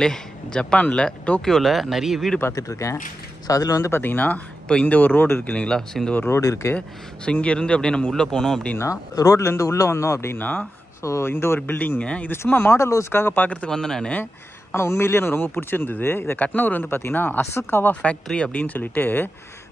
லே ஜப்பானில் டோக்கியோவில் நிறைய வீடு பார்த்துட்ருக்கேன். ஸோ அதில் வந்து பார்த்திங்கன்னா இப்போ இந்த ஒரு ரோடு இருக்குது இல்லைங்களா? ஸோ இந்த ஒரு ரோடு இருக்குது ஸோ இங்கேருந்து அப்படியே நம்ம உள்ளே போனோம் அப்படின்னா ரோட்லேருந்து உள்ளே வந்தோம் அப்படின்னா ஸோ இந்த ஒரு பில்டிங்கு இது சும்மா மாடல் ஹவுஸ்க்காக பார்க்குறதுக்கு வந்தேன் நான். ஆனால் உண்மையிலேயே எனக்கு ரொம்ப பிடிச்சிருந்தது. இதை கட்டினவர் வந்து பார்த்தீங்கன்னா அசுக்காவா ஃபேக்ட்ரி அப்படின்னு சொல்லிட்டு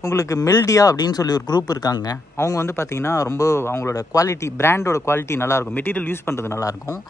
உங்களுக்கு மெல்டியா அப்படின்னு சொல்லி ஒரு குரூப் இருக்காங்க. அவங்க வந்து பார்த்தீங்கன்னா ரொம்ப அவங்களோட குவாலிட்டி பிராண்டோட குவாலிட்டி நல்லாயிருக்கும். மெட்டீரியல் யூஸ் பண்ணுறது நல்லாயிருக்கும்.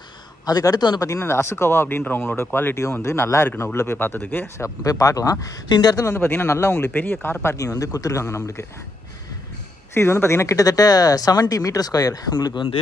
அதுக்கு அடுத்து வந்து பார்த்திங்கன்னா இந்த அசுகவா அப்படின்றவங்களோட குவாலிட்டியும் வந்து நல்லா இருக்கு. நான் உள்ளே போய் பார்த்ததுக்கு. போய் பார்க்கலாம். ஸோ இந்த இடத்துல வந்து பார்த்திங்கன்னா நல்லா உங்களுக்கு பெரிய கார் பார்க்கிங் வந்து கொடுத்துருக்காங்க நம்மளுக்கு. ஸோ இது வந்து பார்த்திங்கன்னா கிட்டத்தட்ட செவன்ட்டி மீட்டர் ஸ்கொயர் உங்களுக்கு வந்து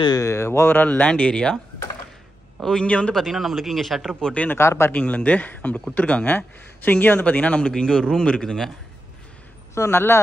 ஓவரால் லேண்ட் ஏரியா இங்கே வந்து பார்த்திங்கன்னா நம்மளுக்கு இங்கே ஷட்டர் போட்டு இந்த கார் பார்க்கிங்லேருந்து நம்மளுக்கு கொடுத்துருக்காங்க. ஸோ இங்கே வந்து பார்த்திங்கன்னா நம்மளுக்கு இங்கே ஒரு ரூம் இருக்குதுங்க. ஸோ நல்லா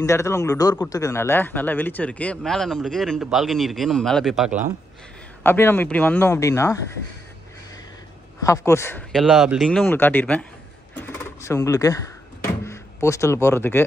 இந்த இடத்துல உங்களுக்கு டோர் கொடுத்துருக்கிறதுனால நல்லா வெளிச்சம் இருக்குது மேலே நம்மளுக்கு ரெண்டு பால்கனி இருக்குது நம்ம மேலே போய் பார்க்கலாம். அப்படியே நம்ம இப்படி வந்தோம் அப்படின்னா ஆஃப்கோர்ஸ் எல்லா பில்டிங்லையும் உங்களுக்கு காட்டியிருப்பேன். ஸோ உங்களுக்கு போஸ்டல் போடுறதுக்கு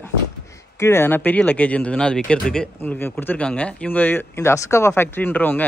கீழே எதனா பெரிய லக்கேஜ் இருந்ததுன்னா அது விற்கிறதுக்கு உங்களுக்கு கொடுத்துருக்காங்க. இவங்க இந்த அஸ்கவா ஃபேக்ட்ரின்றவங்க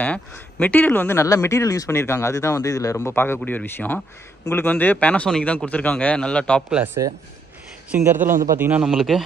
மெட்டீரியல் வந்து நல்ல மெட்டீரியல் யூஸ் பண்ணியிருக்காங்க. அதுதான் வந்து இதில் ரொம்ப பார்க்கக்கூடிய ஒரு விஷயம். உங்களுக்கு வந்து பேனாசோனிக் தான் கொடுத்துருக்காங்க. நல்லா டாப் கிளாஸு ஸோ இந்த இடத்துல வந்து பார்த்திங்கன்னா நம்மளுக்கு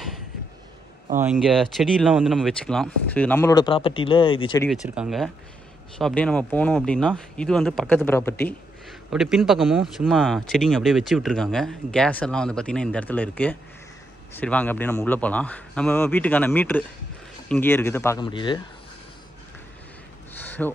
இங்கே செடியெல்லாம் வந்து நம்ம வச்சுக்கலாம். ஸோ இது நம்மளோட ப்ராப்பர்ட்டியில் இது செடி வச்சுருக்காங்க. ஸோ அப்படியே நம்ம போனோம் அப்படின்னா இது வந்து பக்கத்து ப்ராப்பர்ட்டி அப்படியே பின்பக்கமும் சும்மா செடிங்க அப்படியே வச்சு விட்ருக்காங்க கேஸ் எல்லாம் வந்து பார்த்திங்கன்னா இந்த இடத்துல இருக்குது சரி வாங்க அப்படியே நம்ம உள்ளே போகலாம் நம்ம வீட்டுக்கான மீட்ரு இங்கேயே இருக்குது பார்க்க முடியுது. ஸோ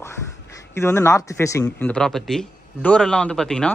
இது வந்து நார்த் ஃபேஸிங் இந்த ப்ராப்பர்ட்டி டோர் எல்லாம் வந்து பார்த்திங்கன்னா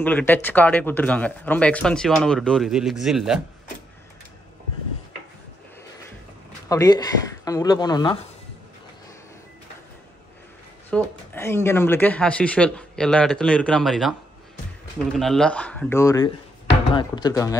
உங்களுக்கு டச் கார்டே கொடுத்துருக்காங்க. ரொம்ப எக்ஸ்பென்சிவான ஒரு டோர் இது லிக்ஸிலில் அப்படியே நம்ம உள்ளே போனோம்னா ஸோ இங்கே நம்மளுக்கு ஆஸ் யூஷுவல் எல்லா இடத்துலையும் இருக்கிற மாதிரி தான். உங்களுக்கு நல்லா டோரு எல்லாம் கொடுத்துருக்காங்க.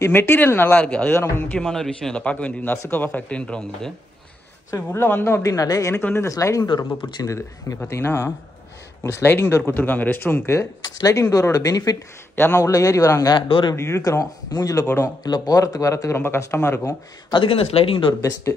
இது மெட்டீரியல் நல்லா இருக்குது அதுதான் நம்ம முக்கியமான ஒரு விஷயம். இதில் பார்க்க வேண்டியது இந்த அசுகவா ஃபேக்ட்ரின்றவங்களுக்கு ஸோ உள்ளே வந்தோம் அப்படின்னாலே எனக்கு வந்து இந்த ஸ்லைடிங் டோர் ரொம்ப பிடிச்சிருந்தது. இங்கே பார்த்தீங்கன்னா உங்களுக்கு ஸ்லைடிங் டோர் கொடுத்துருக்காங்க ரெஸ்ட் ரூமுக்கு ஸ்லைடிங் டோரோட பெனிஃபிட் யாருன்னா உள்ளே ஏறி வராங்க டோர் இப்படி இழுக்கிறோம் மூஞ்சில் படும் இல்லை போகிறதுக்கு வரத்துக்கு ரொம்ப கஷ்டமாக இருக்கும். அதுக்கு இந்த ஸ்லைடிங் டோர் பெஸ்ட்டு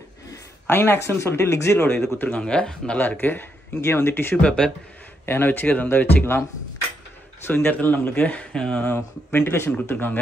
ஐநாக்ஸ்னு சொல்லிட்டு லிக்ஸிலோட இது கொடுத்துருக்காங்க. நல்லாயிருக்கு இங்கேயே வந்து டிஷ்யூ பேப்பர் எதனா வச்சுக்கிறது இருந்தால் வச்சுக்கலாம். ஸோ இந்த இடத்துல நம்மளுக்கு வென்டிலேஷன் கொடுத்துருக்காங்க.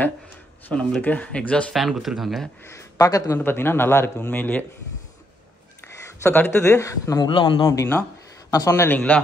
ஸோ நம்மளுக்கு எக்ஸாஸ்ட் ஃபேன் கொடுத்துருக்காங்க. பார்க்கறதுக்கு வந்து பார்த்திங்கன்னா நல்லாயிருக்கு உண்மையிலேயே. ஸோ அடுத்தது நம்ம உள்ளே வந்தோம் அப்படின்னா நான் சொன்னேன் இல்லைங்களா?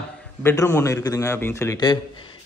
பெட்ரூம் ஒன்று இருக்குதுங்க அப்படின்னு சொல்லிட்டு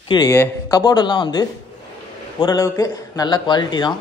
கீழே கபோர்டெல்லாம் வந்து ஓரளவுக்கு நல்ல குவாலிட்டி தான்.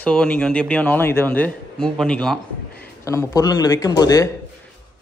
ஸோ நீங்கள் வந்து எப்படி வேணாலும் இதை வந்து மூவ் பண்ணிக்கலாம். ஸோ நம்ம பொருளுங்களை வைக்கும்போது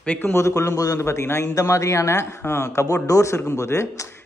வைக்கும்போது கொல்லும்போது வந்து பார்த்திங்கன்னா இந்த மாதிரியான கபோர்ட் டோர்ஸ் இருக்கும்போது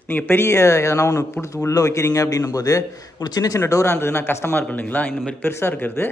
நீங்கள் பெரிய எதனா ஒன்று கொடுத்து உள்ளே வைக்கிறீங்க அப்படின்னும் போது ஒரு சின்ன சின்ன டோராக இருந்ததுன்னா கஷ்டமாக இருக்கும் இல்லைங்களா? இந்த மாதிரி பெருசாக இருக்கிறது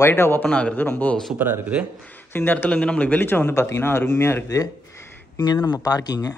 வைடாக ஓப்பன் ஆகிறது ரொம்ப சூப்பராக இருக்குது. ஸோ இந்த இடத்துல இருந்து நம்மளுக்கு வெளிச்சம் வந்து பார்த்திங்கன்னா அருமையாக இருக்குது. இங்கேருந்து நம்ம பார்க்கிங்கு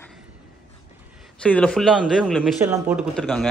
ஸோ இதில் ஃபுல்லாக வந்து உங்களுக்கு மெஷெல்லாம் போட்டு கொடுத்துருக்காங்க.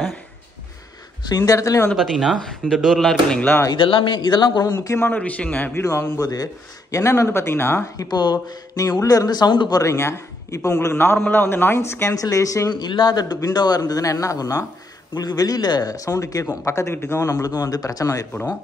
ஸோ இந்த இடத்துலையும் வந்து பார்த்திங்கன்னா இந்த டோர்லாம் இருக்கு இல்லைங்களா? இதெல்லாமே இதெல்லாம் ரொம்ப முக்கியமான ஒரு விஷயங்க. வீடு வாங்கும்போது என்னென்னு வந்து பார்த்திங்கன்னா இப்போது நீங்கள் உள்ளே இருந்து சவுண்டு போடுறீங்க. இப்போ உங்களுக்கு நார்மலாக வந்து நாய்ஸ் கேன்சலேஷன் இல்லாத விண்டோவாக இருந்ததுன்னா என்ன ஆகும்னா உங்களுக்கு வெளியில் சவுண்டு கேட்கும். பக்கத்து வீட்டுக்கும் நம்மளுக்கும் வந்து பிரச்சனை ஏற்படும்.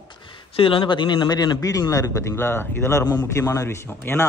ஸோ இதில் வந்து பார்த்திங்கன்னா இந்த மாதிரியான பீடிங்லாம் இருக்குது பார்த்தீங்களா இதெல்லாம் ரொம்ப முக்கியமான ஒரு விஷயம். ஏன்னா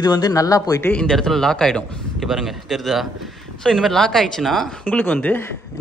இது வந்து நல்லா போயிட்டு இந்த இடத்துல லாக் ஆகிடும் இங்கே பாருங்கள் தெரியுதா? ஸோ இந்த மாதிரி லாக் ஆகிடுச்சுன்னா உங்களுக்கு வந்து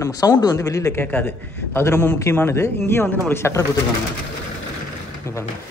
நம்ம சவுண்டு வந்து வெளியில் கேட்காது. அது ரொம்ப முக்கியமானது. இங்கேயும் வந்து நம்மளுக்கு ஷட்டர் கொடுத்துருக்காங்க. பாருங்கள்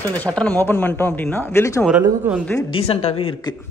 ஸோ இந்த ஷட்டரை நம்ம ஓப்பன் பண்ணிட்டோம் அப்படின்னா வெளிச்சம் ஓரளவுக்கு வந்து டீசெண்டாகவே இருக்குது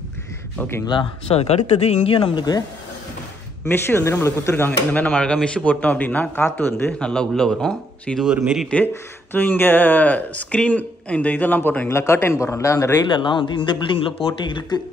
ஓகேங்களா ஸோ அதுக்கு அடுத்தது இங்கேயும் நம்மளுக்கு மெஷ்ஷு வந்து நம்மளுக்கு கொடுத்துருக்காங்க. இந்த மாதிரி நம்ம அழகாக மெஷ்ஷு போட்டோம் அப்படின்னா காற்று வந்து நல்லா உள்ளே வரும். ஸோ இது ஒரு மெரிட்டு ஸோ இங்கே ஸ்க்ரீன் இந்த இதெல்லாம் போடுறீங்களா கர்டைன் போடுறோம்ல அந்த ரெயில் எல்லாம் வந்து இந்த பில்டிங்கில் போட்டே இருக்குது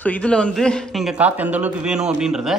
ஸோ இதில் வந்து நீங்கள் காற்று எந்த அளவுக்கு வேணும் அப்படின்றத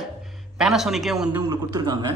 பேனாசோனிக்கே வந்து உங்களுக்கு கொடுத்துருக்காங்க.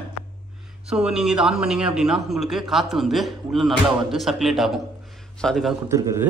ஸோ நீங்கள் இதை ஆன் பண்ணிங்க அப்படின்னா உங்களுக்கு காற்று வந்து உள்ளே நல்லா வந்து சர்க்குலேட் ஆகும். ஸோ அதுக்காக கொடுத்துருக்குறது.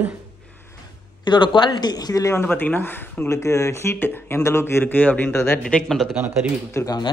இதோட குவாலிட்டி இதுலேயே வந்து பார்த்திங்கன்னா உங்களுக்கு ஹீட்டு எந்த அளவுக்கு இருக்குது அப்படின்றத டிடெக்ட் பண்ணுறதுக்கான கருவி கொடுத்துருக்காங்க.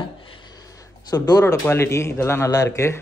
ஸோ டோரோட குவாலிட்டி இதெல்லாம் நல்லா இருக்குது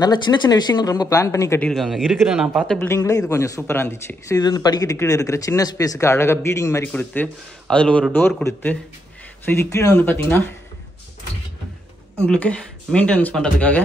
நல்ல சின்ன சின்ன விஷயங்கள் ரொம்ப பிளான் பண்ணி கட்டியிருக்காங்க. இருக்கிற நான் பார்த்த பில்டிங்கில் இது கொஞ்சம் சூப்பராக இருந்துச்சு. ஸோ இது வந்து படிக்கட்டு கீழே இருக்கிற சின்ன ஸ்பேஸுக்கு அழகாக பீடிங் மாதிரி கொடுத்து அதில் ஒரு டோர் கொடுத்து ஸோ இது கீழே வந்து பார்த்திங்கன்னா உங்களுக்கு மெயின்டெனன்ஸ் பண்ணுறதுக்காக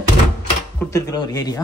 கொடுத்துருக்குற ஒரு ஏரியா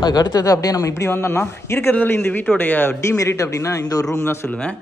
அதுக்கு அடுத்தது அப்படியே நம்ம இப்படி வந்தோம்னா இருக்கிறதுல இந்த வீட்டோடைய டிமெரிட் அப்படின்னா இந்த ஒரு ரூம் தான் சொல்லுவேன்.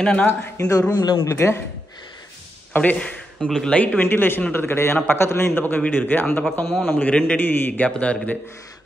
என்னென்னா இந்த ஒரு ரூமில் உங்களுக்கு அப்படியே உங்களுக்கு லைட் வென்டிலேஷன்ன்றது கிடையாது. ஏன்னா பக்கத்துலேயும் இந்த பக்கம் வீடு இருக்குது அந்த பக்கமும் நம்மளுக்கு ரெண்டு அடி கேப் தான் இருக்குது.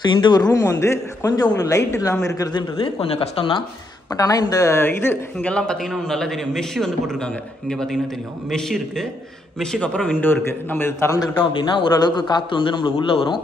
ஸோ இந்த ஒரு ரூம் வந்து கொஞ்சம் உங்களுக்கு லைட் இல்லாமல் இருக்கிறதுன்றது கொஞ்சம் கஷ்டம் தான் பட் ஆனால் இந்த இது இங்கெல்லாம் பார்த்தீங்கன்னா நல்லா தெரியும். மெஷ் வந்து போட்டிருக்காங்க. இங்கே பார்த்தீங்கன்னா தெரியும். மெஷ் இருக்குது மெஷ்ஷுக்கு அப்புறம் விண்டோ இருக்குது நம்ம இது திறந்துக்கிட்டோம் அப்படின்னா ஓரளவுக்கு காற்று வந்து நம்மளுக்கு உள்ளே வரும்.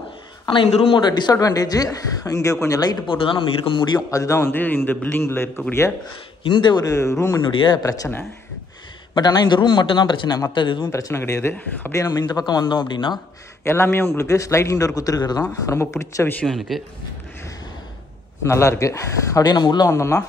ஆனால் இந்த ரூமோட டிஸ்அட்வான்டேஜ் இங்கே கொஞ்சம் லைட் போட்டு தான் நம்ம இருக்க முடியும். அதுதான் வந்து இந்த பில்டிங்கில் இருக்கக்கூடிய இந்த ஒரு ரூமினுடைய பிரச்சனை. பட் ஆனால் இந்த ரூம் மட்டும் தான் பிரச்சனை. மற்றது எதுவும் பிரச்சனை கிடையாது. அப்படியே நம்ம இந்த பக்கம் வந்தோம் அப்படின்னா எல்லாமே உங்களுக்கு ஸ்லைடிங் டோர் குத்துருக்கிறது தான் ரொம்ப பிடிச்ச விஷயம் எனக்கு. நல்லாயிருக்கு அப்படியே நம்ம உள்ளே வந்தோம்னா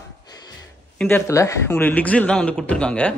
இந்த இடத்துல உங்களுக்கு லிக்ஸில் தான் வந்து கொடுத்துருக்காங்க.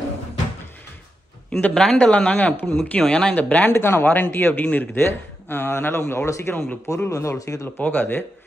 இந்த பிராண்டெல்லாம் தாங்க பு- முக்கியம். ஏன்னா இந்த பிராண்டுக்கான வாரண்டி அப்படின்னு இருக்குது. அதனால் உங்களுக்கு அவ்வளோ சீக்கிரம் உங்களுக்கு பொருள் வந்து அவ்வளோ சீக்கிரத்தில் போகாது.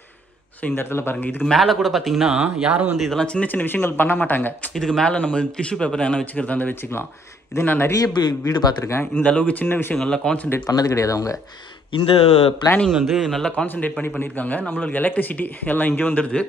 ஸோ இந்த இடத்துல பாருங்கள் இதுக்கு மேலே கூட பார்த்தீங்கன்னா யாரும் வந்து இதெல்லாம் சின்ன சின்ன விஷயங்கள் பண்ண மாட்டாங்க. இதுக்கு மேலே நம்ம டிஷ்யூ பேப்பர் என்ன வச்சுக்கிறதா இருந்தால் வச்சுக்கலாம். இது நான் நிறைய வீ- வீடு பார்த்துருக்கேன் இந்த அளவுக்கு சின்ன விஷயங்கள்லாம் கான்சென்ட்ரேட் பண்ணது கிடையாது அவங்க. இந்த பிளானிங் வந்து நல்லா கான்சென்ட்ரேட் பண்ணி பண்ணியிருக்காங்க நம்மளுக்கு எலக்ட்ரிசிட்டி எல்லாம் இங்கே வந்துடுது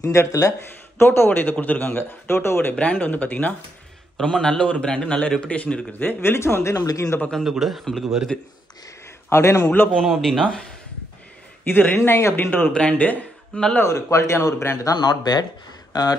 இந்த இடத்துல டோட்டோவோட இதை கொடுத்துருக்காங்க. டோட்டோவோட பிராண்ட் வந்து பார்த்திங்கன்னா ரொம்ப நல்ல ஒரு பிராண்டு நல்ல ரெப்புடேஷன் இருக்குது. வெளிச்சம் வந்து நம்மளுக்கு இந்த பக்கம் வந்து கூட நம்மளுக்கு வருது. அப்படியே நம்ம உள்ளே போனோம் அப்படின்னா இது ரென்னை அப்படின்ற ஒரு பிராண்டு நல்ல ஒரு குவாலிட்டியான ஒரு பிராண்டு தான் நாட் பேட்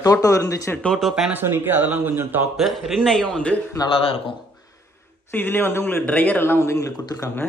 டோட்டோ இருந்துச்சு டோட்டோ பேனசோனிக்கு அதெல்லாம் கொஞ்சம் டாப்பு ரின்னையும் வந்து நல்லா தான் இருக்கும். ஸோ இதுலேயே வந்து உங்களுக்கு ட்ரையர் எல்லாம் வந்து எங்களுக்கு கொடுத்துருக்காங்க.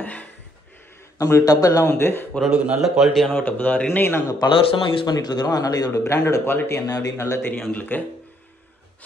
நம்மளுக்கு டப்பெல்லாம் வந்து ஓரளவுக்கு நல்ல குவாலிட்டியான ஒரு டப்பு தான். ரின்னை நாங்கள் பல வருஷமாக யூஸ் பண்ணிகிட்டு இருக்கிறோம். அதனால் இதோட பிராண்டோட குவாலிட்டி என்ன அப்படின்னு நல்லா தெரியும் எங்களுக்கு.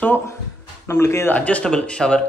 ஸோ நம்மளுக்கு இது அட்ஜஸ்டபிள் ஷவர்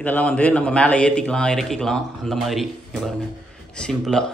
இதெல்லாம் வந்து நம்ம மேலே ஏற்றிக்கலாம் இறக்கிக்கலாம். அந்த மாதிரி பாருங்கள் சிம்பிளாக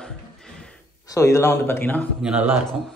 ஸோ இதெல்லாம் வந்து பார்த்திங்கன்னா கொஞ்சம் நல்லாயிருக்கும்.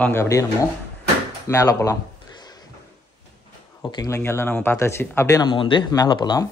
வாங்க அப்படியே நம்ம மேலே போகலாம். ஓகேங்களா இங்கெல்லாம் நம்ம பார்த்தாச்சு. அப்படியே நம்ம வந்து மேலே போகலாம்.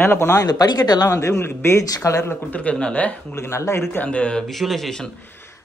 மேலே போனால் இந்த படிக்கட்டெல்லாம் வந்து உங்களுக்கு பேஜ் கலரில் கொடுத்துருக்கிறதுனால உங்களுக்கு நல்லா இருக்குது அந்த விஷுவலைசேஷன்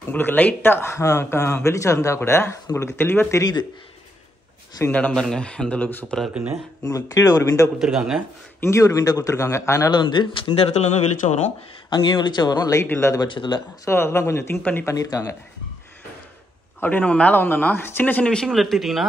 உங்களுக்கு லைட்டாக வெளிச்சம் இருந்தால் கூட உங்களுக்கு தெளிவாக தெரியுது. ஸோ இந்த இடம் பாருங்கள் எந்தளவுக்கு சூப்பராக இருக்குன்னு. உங்களுக்கு கீழே ஒரு விண்டோ கொடுத்துருக்காங்க. இங்கேயும் ஒரு விண்டோ கொடுத்துருக்காங்க. அதனால் வந்து இந்த இடத்துல இருந்தும் வெளிச்சம் வரும். அங்கேயும் வெளிச்சம் வரும். லைட் இல்லாத பட்சத்தில். ஸோ அதெல்லாம் கொஞ்சம் திங்க் பண்ணி பண்ணியிருக்காங்க. அப்படியே நம்ம மேலே வந்தோம்னா சின்ன சின்ன விஷயங்கள் எடுத்துக்கிட்டிங்கன்னா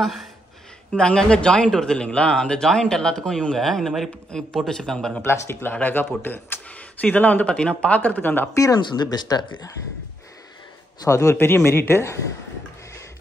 இந்த அங்கங்கே ஜாயிண்ட் வருது இல்லைங்களா? அந்த ஜாயிண்ட் எல்லாத்துக்கும் இவங்க இந்த மாதிரி போட்டு வச்சுருக்காங்க பாருங்கள் பிளாஸ்டிக்கில் அழகாக போட்டு. ஸோ இதெல்லாம் வந்து பார்த்திங்கன்னா பார்க்குறதுக்கு அந்த அப்பியரன்ஸ் வந்து பெஸ்ட்டாக இருக்குது ஸோ அது ஒரு பெரிய மெரிட்டு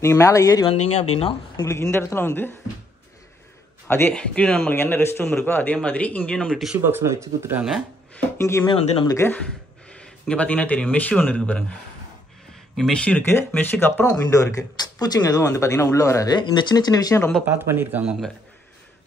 நீங்கள் மேலே ஏறி வந்தீங்க அப்படின்னா உங்களுக்கு இந்த இடத்துல வந்து அதே கீழே நம்மளுக்கு என்ன ரெஸ்ட் ரூம் இருக்கோ அதே மாதிரி இங்கேயும் நம்மளுக்கு டிஷ்யூ பாக்ஸில் வச்சு கொடுத்துட்டாங்க. இங்கேயுமே வந்து நம்மளுக்கு இங்கே பார்த்தீங்கன்னா தெரியும். மெஷ் ஒன்று இருக்குது பாருங்கள் இங்கே மெஷ் இருக்குது மெஷ்ஷுக்கு அப்புறம் விண்டோ இருக்குது பூச்சிங்க எதுவும் வந்து பார்த்திங்கன்னா உள்ளே வராது. இந்த சின்ன சின்ன விஷயம் ரொம்ப பார்த்து பண்ணியிருக்காங்க அவங்க.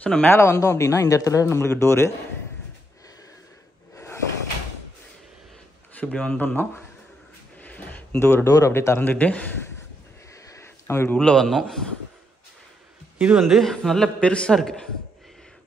ஸோ நம்ம மேலே வந்தோம் அப்படின்னா இந்த இடத்துல நம்மளுக்கு டோரு ஸோ இப்படி வந்தோம்னா இந்த ஒரு டோர் அப்படியே திறந்துட்டு நம்ம இப்படி உள்ளே வந்தோம். இது வந்து நல்ல பெருசாக இருக்குது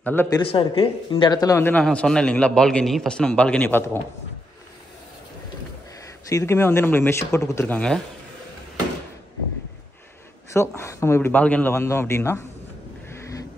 நல்ல பெருசாக இருக்குது இந்த இடத்துல வந்து நான் சொன்னேன் இல்லைங்களா பால்கனி. ஃபஸ்ட்டு நம்ம பால்கனியை பார்த்துருவோம். ஸோ இதுக்குமே வந்து நம்மளுக்கு மெஷ் போட்டு கொடுத்துருக்காங்க. ஸோ நம்ம இப்படி பால்கனியில் வந்தோம் அப்படின்னா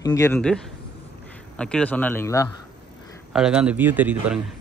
இங்கேருந்து நான் கீழே சொன்னேன் இல்லைங்களா அழகாக அந்த வியூ தெரியுது பாருங்கள்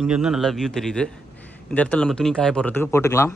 இங்கேருந்து நல்லா வியூ தெரியுது. இந்த இடத்துல நம்ம துணி காய போடுறதுக்கு போட்டுக்கலாம்.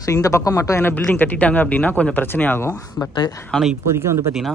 ஸோ இந்த பக்கம் மட்டும் என்ன பில்டிங் கட்டிட்டாங்க அப்படின்னா கொஞ்சம் பிரச்சனையாகும். பட்டு ஆனால் இப்போதைக்கு வந்து பார்த்திங்கன்னா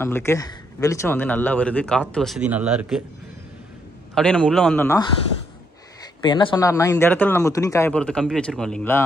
நம்மளுக்கு வெளிச்சம் வந்து நல்லா வருது. காற்று வசதி நல்லா இருக்குது அப்படியே நம்ம உள்ளே வந்தோம்னா இப்போ என்ன சொன்னார்னா இந்த இடத்துல நம்ம துணி காய போகிறது கம்பி வச்சுருக்கோம் இல்லைங்களா?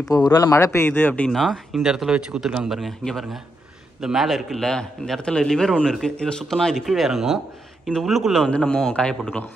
இப்போ ஒருவேளை மழை பெய்யுது அப்படின்னா இந்த இடத்துல வச்சு கொடுத்துருக்காங்க பாருங்கள் இங்கே பாருங்கள் இந்த மேலே இருக்குல்ல இந்த இடத்துல லிவர் ஒன்று இருக்குது இதை சுற்றினா இது கீழே இறங்கும். இந்த உள்ளுக்குள்ளே வந்து நம்ம காய போட்டுக்கலாம்.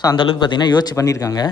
ஸோ அந்த அளவுக்கு பார்த்திங்கன்னா யோசிச்சு பண்ணியிருக்காங்க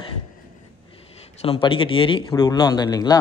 ஸோ நம்ம படிக்கட்டு ஏறி இப்படி உள்ளே வந்தோம் இல்லைங்களா?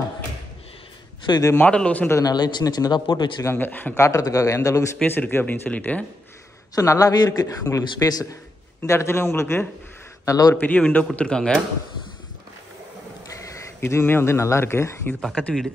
ஸோ இது மாடல் ஹவுஸ்ன்றதுனால சின்ன சின்னதாக போட்டு வச்சுருக்காங்க. காட்டுறதுக்காக எந்த அளவுக்கு ஸ்பேஸ் இருக்குது அப்படின்னு சொல்லிட்டு. ஸோ நல்லாவே இருக்குது உங்களுக்கு ஸ்பேஸு இந்த இடத்துல உங்களுக்கு நல்ல ஒரு பெரிய விண்டோ கொடுத்துருக்காங்க. இதுவுமே வந்து நல்லாயிருக்கு இது பக்கத்து வீடு.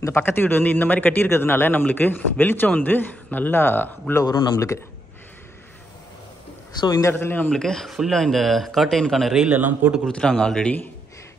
இந்த பக்கத்து வீடு வந்து இந்த மாதிரி கட்டியிருக்கிறதுனால நம்மளுக்கு வெளிச்சம் வந்து நல்லா உள்ளே வரும் நம்மளுக்கு. ஸோ இந்த இடத்துல நம்மளுக்கு ஃபுல்லாக இந்த கர்டைனுக்கான ரெயில் எல்லாம் போட்டு கொடுத்துட்டாங்க ஆல்ரெடி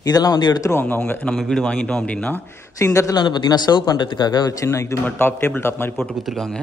இதெல்லாம் வந்து எடுத்துருவாங்க அவங்க. நம்ம வீடு வாங்கிட்டோம் அப்படின்னா. ஸோ இந்த இடத்துல வந்து பார்த்திங்கன்னா சர்வ் பண்ணுறதுக்காக ஒரு சின்ன இது மாதிரி டாப் டேபிள் டாப் மாதிரி போட்டு கொடுத்துருக்காங்க.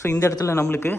ஸோ இந்த இடத்துல நம்மளுக்கு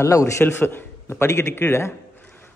நல்ல ஒரு ஷெல்ஃபு இந்த படிக்கட்டு கீழே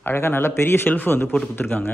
அழகாக நல்ல பெரிய ஷெல்ஃபு வந்து போட்டு கொடுத்துருக்காங்க.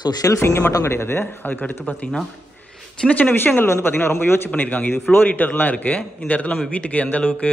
ஸோ ஷெல்ஃப் இங்கே மட்டும் கிடையாது. அதுக்கு அடுத்து பார்த்திங்கன்னா சின்ன சின்ன விஷயங்கள் வந்து பார்த்திங்கன்னா ரொம்ப யோசிச்சு பண்ணியிருக்காங்க இது ஃப்ளோர் ஹீட்டர்லாம் இருக்குது இந்த இடத்துல நம்ம வீட்டுக்கு எந்த அளவுக்கு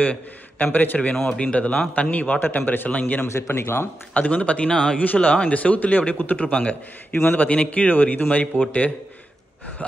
டெம்பரேச்சர் வேணும் அப்படின்றதெல்லாம் தண்ணி வாட்டர் டெம்பரேச்சர்லாம் இங்கே நம்ம செட் பண்ணிக்கலாம். அதுக்கு வந்து பார்த்திங்கன்னா யூஸ்வலாக இந்த செவுத்துலேயே அப்படியே குத்துட்ருப்பாங்க இவங்க வந்து பார்த்திங்கன்னா கீழே ஒரு இது மாதிரி போட்டு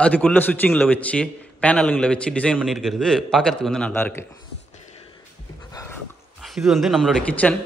அதுக்குள்ளே சுவிட்சிங்கில் வச்சு பேனலுங்களை வச்சு டிசைன் பண்ணியிருக்கிறது பார்க்குறதுக்கு வந்து நல்லாயிருக்கு இது வந்து நம்மளோட கிச்சன்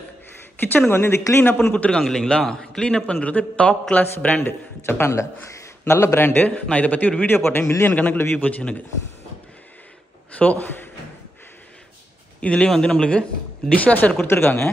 கிச்சனுக்கு வந்து இந்த க்ளீன் அப்னு கொடுத்துருக்காங்க இல்லைங்களா? க்ளீன் அப்ன்றது டாப் கிளாஸ் பிராண்டு ஜப்பானில் நல்ல பிராண்டு நான் இதை பற்றி ஒரு வீடியோ போட்டேன். மில்லியன் கணக்கில் வியூ போச்சு எனக்கு. ஸோ இதுலேயும் வந்து நம்மளுக்கு டிஷ் வாஷர் கொடுத்துருக்காங்க.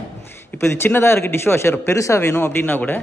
இப்போ இது சின்னதாக இருக்குது டிஷ் வாஷர் பெருசாக வேணும் அப்படின்னா கூட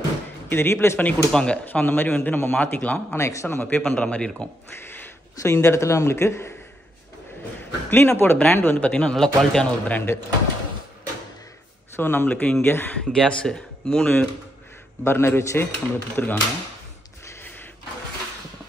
இதை ரீப்ளேஸ் பண்ணி கொடுப்பாங்க. ஸோ அந்த மாதிரி வந்து நம்ம மாற்றிக்கலாம் ஆனால் எக்ஸ்ட்ரா நம்ம பே பண்ணுற மாதிரி இருக்கும். ஸோ இந்த இடத்துல நம்மளுக்கு க்ளீனப்போட பிராண்ட் வந்து பார்த்திங்கன்னா நல்ல குவாலிட்டியான ஒரு பிராண்டு ஸோ நம்மளுக்கு இங்கே கேஸு மூணு பர்னர் வச்சு நம்மளுக்கு கொடுத்துருக்காங்க.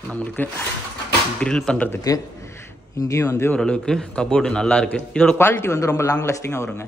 நம்மளுக்கு கிரில் பண்ணுறதுக்கு இங்கேயும் வந்து ஓரளவுக்கு கபோர்டு நல்லா இருக்குது இதோட குவாலிட்டி வந்து ரொம்ப லாங் லாஸ்டிங்காக வருங்க.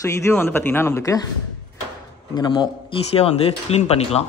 ஸோ இதுவும் வந்து பார்த்திங்கன்னா நம்மளுக்கு இங்கே நம்ம ஈஸியாக வந்து க்ளீன் பண்ணிக்கலாம்.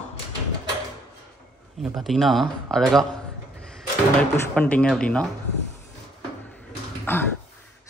இங்கே பார்த்தீங்கன்னா அழகாக இந்த மாதிரி புஷ் பண்ணிட்டீங்க அப்படின்னா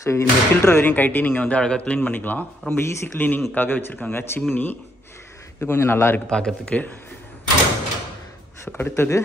ஸோ இந்த ஃபில்டர் வரையும் கட்டி நீங்கள் வந்து அழகாக க்ளீன் பண்ணிக்கலாம். ரொம்ப ஈஸி க்ளீனிங்காக வச்சுருக்காங்க. சிம்னி இது கொஞ்சம் நல்லா இருக்குது பார்க்குறதுக்கு ஸோ அடுத்தது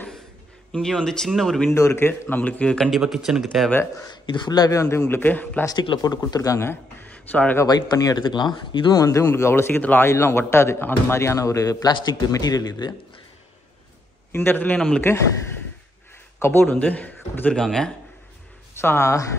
இங்கேயும் வந்து சின்ன ஒரு விண்டோ இருக்குது நம்மளுக்கு கண்டிப்பாக கிச்சனுக்கு தேவை. இது ஃபுல்லாகவே வந்து உங்களுக்கு பிளாஸ்டிக்கில் போட்டு கொடுத்துருக்காங்க. ஸோ அழகாக ஒயிட் பண்ணி எடுத்துக்கலாம். இதுவும் வந்து உங்களுக்கு அவ்வளோ சீக்கிரத்தில் ஆயிலெலாம் ஒட்டாது. அந்த மாதிரியான ஒரு பிளாஸ்டிக் மெட்டீரியல் இது. இந்த இடத்துலையும் நம்மளுக்கு கபோர்டு வந்து கொடுத்துருக்காங்க. ஸோ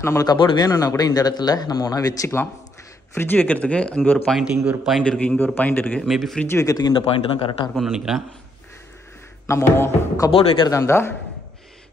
நம்மளுக்கு கபோர்டு வேணும்னா கூட இந்த இடத்துல நம்ம ஒன்றா வச்சுக்கலாம். ஃப்ரிட்ஜ் வைக்கிறதுக்கு இங்கே ஒரு பாயிண்ட் இங்கே ஒரு பாயிண்ட் இருக்குது இங்கே ஒரு பாயிண்ட் இருக்குது மேபி ஃப்ரிட்ஜ் வைக்கிறதுக்கு இந்த பாயிண்ட் தான் கரெக்டாக இருக்கும்னு நினைக்கிறேன். நம்ம கபோர்டு வைக்கிறதா இருந்தால்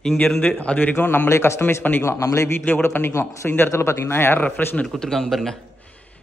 இங்கேருந்து அது வரைக்கும் நம்மளே கஸ்டமைஸ் பண்ணிக்கலாம். நம்மளே வீட்லேயே கூட பண்ணிக்கலாம். ஸோ இந்த இடத்துல பார்த்தீங்கன்னா ஏர் ரெஃப்ரெஷ்னர் கொடுத்துருக்காங்க பாருங்கள்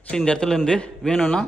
ஸோ இந்த இடத்துல இருந்து வேணும்னா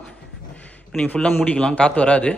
இப்போ நீங்கள் ஃபுல்லாக மூடிக்கலாம். காற்று வராது.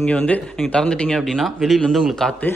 இங்கே வந்து நீங்கள் திறந்துட்டீங்க அப்படின்னா வெளியிலேருந்து உங்களுக்கு காற்று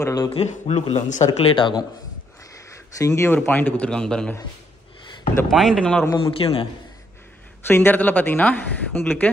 ஓரளவுக்கு உள்ளுக்குள்ளே வந்து சர்க்குலேட் ஆகும். ஸோ இங்கேயும் ஒரு பாயிண்ட் கொடுத்துருக்காங்க பாருங்கள் இந்த பாயிண்ட்டுங்கெல்லாம் ரொம்ப முக்கியங்க. ஸோ இந்த இடத்துல பார்த்தீங்கன்னா உங்களுக்கு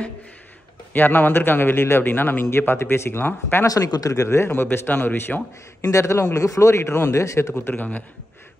யாருனா வந்திருக்காங்க வெளியில் அப்படின்னா நம்ம இங்கேயே பார்த்து பேசிக்கலாம். பேனாசோனிக் கொடுத்துருக்கிறது ரொம்ப பெஸ்ட்டான ஒரு விஷயம். இந்த இடத்துல உங்களுக்கு ஃப்ளோர் ஹீட்டரும் வந்து சேர்த்து கொடுத்துருக்காங்க.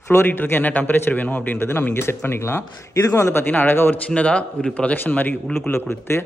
ஃப்ளோர் ஹீட்டருக்கு என்ன டெம்பரேச்சர் வேணும் அப்படின்றது நம்ம இங்கே செட் பண்ணிக்கலாம். இதுக்கும் வந்து பார்த்திங்கன்னா அழகாக ஒரு சின்னதாக ஒரு ப்ரொஜெக்ஷன் மாதிரி உள்ளுக்குள்ளே கொடுத்து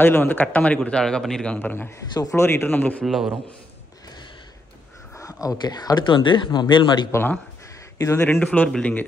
அதில் வந்து கட்டை மாதிரி கொடுத்து அழகாக பண்ணியிருக்காங்க பாருங்கள் ஸோ ஃப்ளோர் ஹீட்டர் நம்மளுக்கு ஃபுல்லாக வரும். ஓகே அடுத்து வந்து நம்ம மேல் மாடிக்கு போகலாம் இது வந்து ரெண்டு ஃப்ளோர் பில்டிங்கு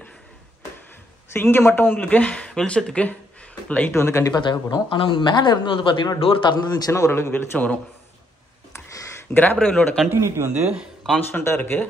ஸோ இங்கே மட்டும் உங்களுக்கு வெளிச்சத்துக்கு லைட் வந்து கண்டிப்பாக தேவைப்படும். ஆனால் மேலே இருந்து வந்து பார்த்தீங்கன்னா டோர் திறந்துருந்துச்சுன்னா ஓரளவுக்கு வெளிச்சம் வரும். கிராப் ரயிலோட கண்டினியூட்டி வந்து கான்ஸ்டண்ட்டாக இருக்குது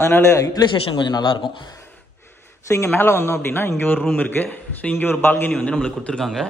அதனால் யூட்டிலைசேஷன் கொஞ்சம் நல்லாயிருக்கும் ஸோ இங்கே மேலே வந்தோம் அப்படின்னா இங்கே ஒரு ரூம் இருக்குது ஸோ இங்கே ஒரு பால்கனி வந்து நம்மளுக்கு கொடுத்துருக்காங்க.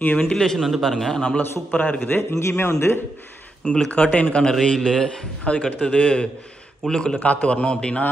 இங்கே வெண்டிலேஷன் வந்து பாருங்கள் நம்மளா சூப்பராக இருக்குது. இங்கேயுமே வந்து உங்களுக்கு கர்டைனுக்கான ரெயிலு அதுக்கு அடுத்தது உள்ளுக்குள்ளே காற்று வரணும் அப்படின்னா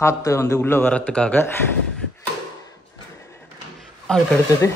காற்று வந்து உள்ளே வர்றதுக்காக அதுக்கு அடுத்தது.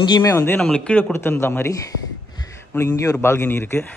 இங்கேயுமே வந்து நம்மளுக்கு கீழே கொடுத்துருந்த மாதிரி நம்மளுக்கு இங்கேயும் ஒரு பால்கனி இருக்குது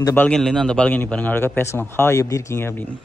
இந்த பால்கனிலேருந்து அந்த பால்கனி பாருங்கள் அழகாக பேசலாம். ஹா எப்படி இருக்கீங்க? அப்படின்னு.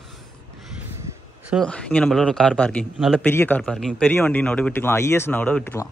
ஸோ இங்கே நம்மளோட கார் பார்க்கிங் நல்ல பெரிய கார் பார்க்கிங் பெரிய வண்டினோட விட்டுக்கலாம். ஐஎஸ்னோட விட்டுக்கலாம்.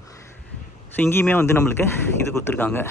ஸோ இங்கேயுமே வந்து நம்மளுக்கு இது கொடுத்துருக்காங்க.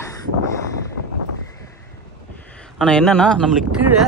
ஆனால் என்னென்னா நம்மளுக்கு கீழே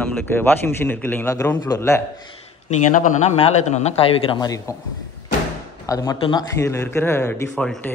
நம்மளுக்கு வாஷிங் மிஷின் இருக்குது இல்லைங்களா கிரவுண்ட் ஃப்ளோரில் நீங்கள் என்ன பண்ணுன்னா மேலே எத்தனை வந்தால் காய வைக்கிற மாதிரி இருக்கும். அது மட்டும்தான். இதில் இருக்கிற டிஃபால்ட்டு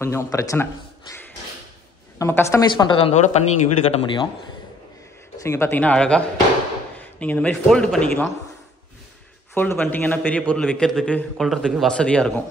கொஞ்சம் பிரச்சனை. நம்ம கஸ்டமைஸ் பண்ணுறத அதோட பண்ணி இங்கே வீடு கட்ட முடியும். ஸோ இங்கே பார்த்தீங்கன்னா அழகாக நீங்கள் இந்த மாதிரி ஃபோல்டு பண்ணிக்கலாம். ஃபோல்டு பண்ணிட்டீங்கன்னா பெரிய பொருள் வைக்கிறதுக்கு கொள்றதுக்கு வசதியாக இருக்கும்.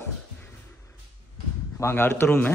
வாங்க அடுத்த ரூமு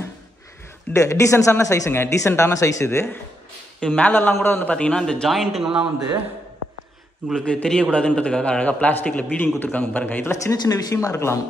டீசென்ஸான சைஸுங்க டீசெண்டான சைஸ் இது. இது மேலெல்லாம் கூட வந்து பார்த்தீங்கன்னா இந்த ஜாயிண்ட்டுங்கெல்லாம் வந்து உங்களுக்கு தெரியக்கூடாதுன்றதுக்காக அழகாக பிளாஸ்டிக்கில் பீடிங் கொடுத்துருக்காங்க பாருங்கள் இதெல்லாம் சின்ன சின்ன விஷயமா இருக்கலாம்.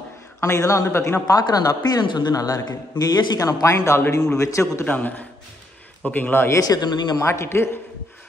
ஆனால் இதெல்லாம் வந்து பார்த்திங்கன்னா பார்க்குற அந்த அப்பீரன்ஸ் வந்து நல்லாயிருக்கு இங்கே ஏசிக்கான பாயிண்ட் ஆல்ரெடி உங்களுக்கு வச்சே கொடுத்துட்டாங்க. ஓகேங்களா? ஏசி எடுத்துன்னு நீங்கள் மாட்டிட்டு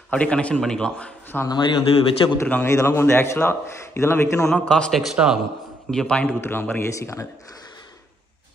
அப்படியே கனெக்ஷன் பண்ணிக்கலாம். ஸோ அந்த மாதிரி வந்து வச்சே கொடுத்துருக்காங்க. இதெல்லாம் வந்து ஆக்சுவலாக இதெல்லாம் வைக்கணுன்னா காஸ்ட் எக்ஸ்ட்ரா ஆகும். இங்கே பாயிண்ட் கொடுத்துருக்காங்க பாருங்கள் ஏசிக்கானது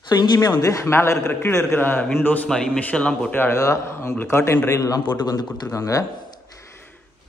ஸோ இங்கேயுமே வந்து மேலே இருக்கிற கீழே இருக்கிற விண்டோஸ் மாதிரி மிஷெல்லாம் போட்டு அழகாக உங்களுக்கு கர்டன் ரெயிலெலாம் போட்டு வந்து கொடுத்துருக்காங்க.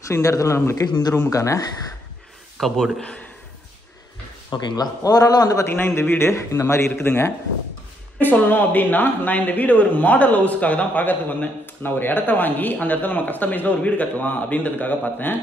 ஸோ இந்த இடத்துல நம்மளுக்கு இந்த ரூமுக்கான கபோர்டு ஓகேங்களா? ஓவராலாக வந்து பார்த்திங்கன்னா இந்த வீடு இந்த மாதிரி இருக்குதுங்க. சொல்லணும் அப்படின்னா நான் இந்த வீடு ஒரு மாடல் ஹவுஸ்க்காக தான் பார்க்கறதுக்கு வந்தேன். நான் ஒரு இடத்த வாங்கி அந்த இடத்துல நம்ம கஸ்டமைஸில் ஒரு வீடு கட்டலாம் அப்படின்றதுக்காக பார்த்தேன்.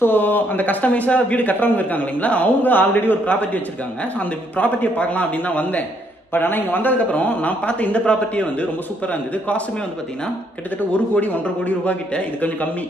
ஸோ அந்த கஸ்டமைஸாக வீடு கட்டுறவங்க இருக்காங்க இல்லைங்களா? அவங்க ஆல்ரெடி ஒரு ப்ராப்பர்ட்டி வச்சுருக்காங்க. ஸோ அந்த ப்ராப்பர்ட்டியை பார்க்கலாம் அப்படின்னு தான் வந்தேன். பட் ஆனால் இங்கே வந்ததுக்கப்புறம் நான் பார்த்த இந்த ப்ராப்பர்ட்டியே வந்து ரொம்ப சூப்பராக இருந்தது. காஸ்ட்டுமே வந்து பார்த்தீங்கன்னா கிட்டத்தட்ட ஒரு கோடி ஒன்றரை கோடி ரூபாய் கிட்ட இது கொஞ்சம் கம்மி.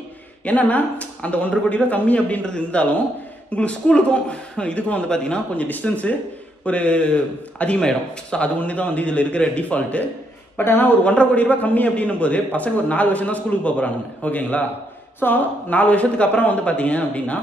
என்னன்னா அந்த ஒன்றரை கோடி ரூபாய் கம்மி அப்படின்றது இருந்தாலும் உங்களுக்கு ஸ்கூலுக்கும் இதுக்கும் வந்து பார்த்தீங்கன்னா கொஞ்சம் டிஸ்டன்ஸு ஒரு அதிகமாகிடும் ஸோ அது ஒன்று தான் வந்து இதில் இருக்கிற டிஃபால்ட்டு பட் ஆனால் ஒரு ஒன்றரை கோடி ரூபாய் கம்மி அப்படின்னும் போது பசங்க ஒரு நாலு வருஷம் தான் ஸ்கூலுக்கு போகிறானுங்க ஓகேங்களா? ஸோ நாலு வருஷத்துக்கு அப்புறம் வந்து பார்த்தீங்க அப்படின்னா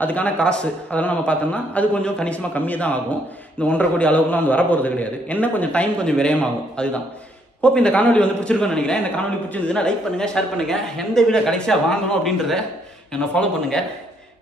அதுக்கான காசு அதெல்லாம் நம்ம பார்த்தோம்னா அது கொஞ்சம் கணிசமாக கம்மியாக தான் ஆகும். இந்த ஒன்றரை கோடி அளவுக்குலாம் வந்து வரப்போகிறது கிடையாது. என்ன கொஞ்சம் டைம் கொஞ்சம் விரயமாகும். அதுதான். ஹோப் இந்த காணொலி வந்து பிடிச்சிருக்கோன்னு நினைக்கிறேன். இந்த காணொலி பிடிச்சிருந்ததுன்னா லைக் பண்ணுங்கள் ஷேர் பண்ணுங்கள் எந்த வீடை கடைசியாக வாங்கணும் அப்படின்றத என்னை ஃபாலோ பண்ணுங்கள்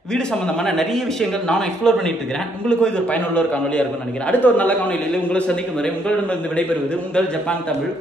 வீடு சம்பந்தமான நிறைய விஷயங்கள் நானும் எக்ஸ்ப்ளோர் பண்ணிட்டு இருக்கிறேன் உங்களுக்கும் இது ஒரு பயனுள்ள ஒரு காணொலியாக இருக்கும்னு நினைக்கிறேன். அடுத்த ஒரு நல்ல காணொலியில் உங்களை சந்திக்கும் வரை உங்களிடமிருந்து விடைபெறுவது உங்கள் ஜப்பான் தமிழ்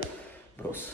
ப்ரோஸ்